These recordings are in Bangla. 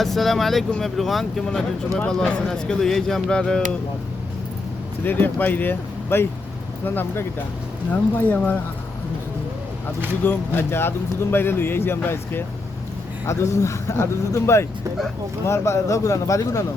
আসসালামু আলাইকুম এভরিওয়ান কেমন আছেন সবাই? ভালো আছেন? আজকে তো এই যে আমরা এক বাইরে। ভাই আপনার নামটা কিটা নাম ভাই আমার আদম সুদুম। আচ্ছা আদম সুদুম বাইরে লই এই যে আমরা আজকে। আদম আদম সুদুম ভাই দাও কোথানো বাড়ি কোথানো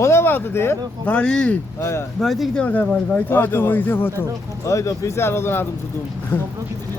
ও না তো দে বাড়ি। বাড়িতে কি দেওয়া বাড়ি বাড়ি তো তো। হতো। ওই তো পিছে আরও জন আদম সুদুম।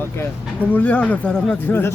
ওকে। কমলিয়া হলো তার আমরা বিদেশ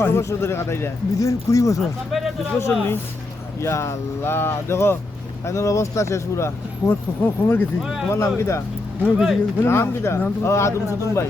বছর। বিশ বছর নি? ইয়া আল্লাহ দেখো আইনের অবস্থা শেষ পুরা। খবর খবর খবর গেছি তোমার নাম কিটা? খবর নাম কিটা? ও আদম সুদুম ভাই।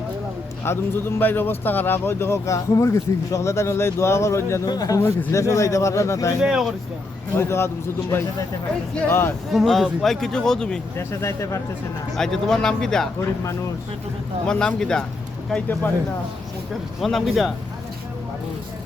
আদম সুদুম ভাইয়ের অবস্থা খারাপ ওই দেখো কা খবর গেছি সকালে তাই নলাই দোয়া করো জানো খবর গেছি দেশে যাইতে পারলা না তাই। ওই দেখো আদম সুদুম ভাই। আর, খবর গেছি। ভাই কিছু কও তুমি? দেশে যাইতে পারতেছে না। আচ্ছা তোমার নাম কিটা? গরিব মানুষ। তোমার নাম কিটা? খাইতে পারে না। তোমার নাম কিটা?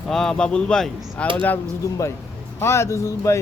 হ্যাঁ বাবুল ভাই। আর হলে আদম সুদুম ভাই। হ্যাঁ আদম সুদুম ভাই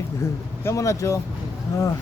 কেমন আছো হ্যাঁ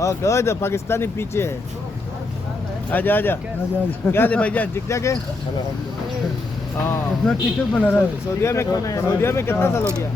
ओके ओए तो पाकिस्तानी पीछे है आजा आजा आजा, आजा। क्या हाल है भाईजान ठीक ठाक है हाँ अपना टिकट बना रहा है सऊदीया में सऊदीया में कितना साल हो गया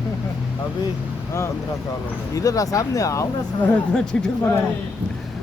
अभी हाँ पंद्रह साल हो गए इधर सामने आओ अपना टिकट बना रहा है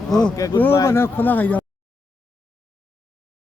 वो Okay, वो goodbye. बना खुला खाई